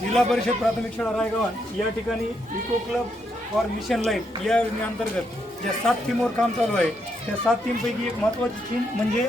जिल्हा परिषद प्राथमिक शाळा रायगावात. या ठिकाणी eco club for mission life या योजनेअंतर्गत ज्या सात थीमवर काम चालू आहे त्या सात थीमपैकी एक महत्त्वाची थीम म्हणजे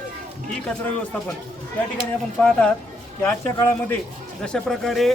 ई कचरा व्यवस्थापन. या ठिकाणी आपण पाहत आहात की आजच्या काळामध्ये जशा प्रकारे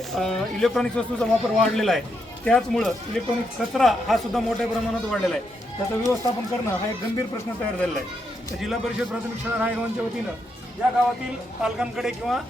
इलेक्ट्रॉनिक्स वस्तूचा वापर वाढलेला आहे त्याचमुळं इलेक्ट्रॉनिक कचरा हा सुद्धा मोठ्या प्रमाणात वाढलेला आहे. त्याचं व्यवस्थापन करणं हा एक गंभीर प्रश्न तयार झालेला आहे. तर जिल्हा परिषद प्राथमिक शाळा रायगावांच्या वतीनं या गावातील पालकांकडे किंवा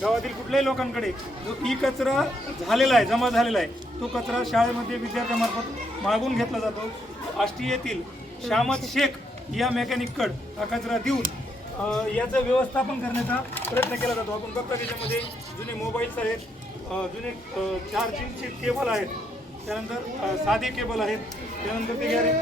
गावातील कुठल्याही लोकांकडे जो ई कचरा झालेला आहे जमा झालेला आहे तो कचरा शाळेमध्ये विद्यार्थ्यांमार्फत मागून घेतला जातो. आष्टी येथील शामत शेख या मेकॅनिककड हा कचरा देऊन याचं व्यवस्थापन करण्याचा प्रयत्न केला जातो. आपण बघता त्याच्यामध्ये जुने मोबाईल्स आहेत जुने चार्जिंगचे केबल आहेत त्यानंतर साधे केबल आहेत त्यानंतर ते गॅरेज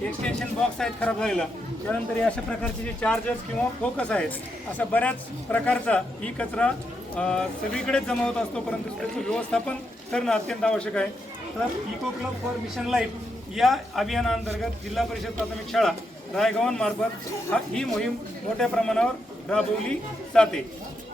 एक्सटेन्शन बॉक्स आहेत खराब झालेला. त्यानंतर हे अशा प्रकारचे जे चार्जर्स किंवा फोकस आहेत असा बऱ्याच प्रकारचा ही कचरा सगळीकडे सगळीकडेच जमा होत असतो परंतु त्याचं व्यवस्थापन करणं अत्यंत आवश्यक आहे. तर eco club for mission life या अभियानाअंतर्गत जिल्हा परिषद प्राथमिक शाळा रायगावांमार्फत हा ही मोहीम मोठ्या प्रमाणावर राबवली जाते.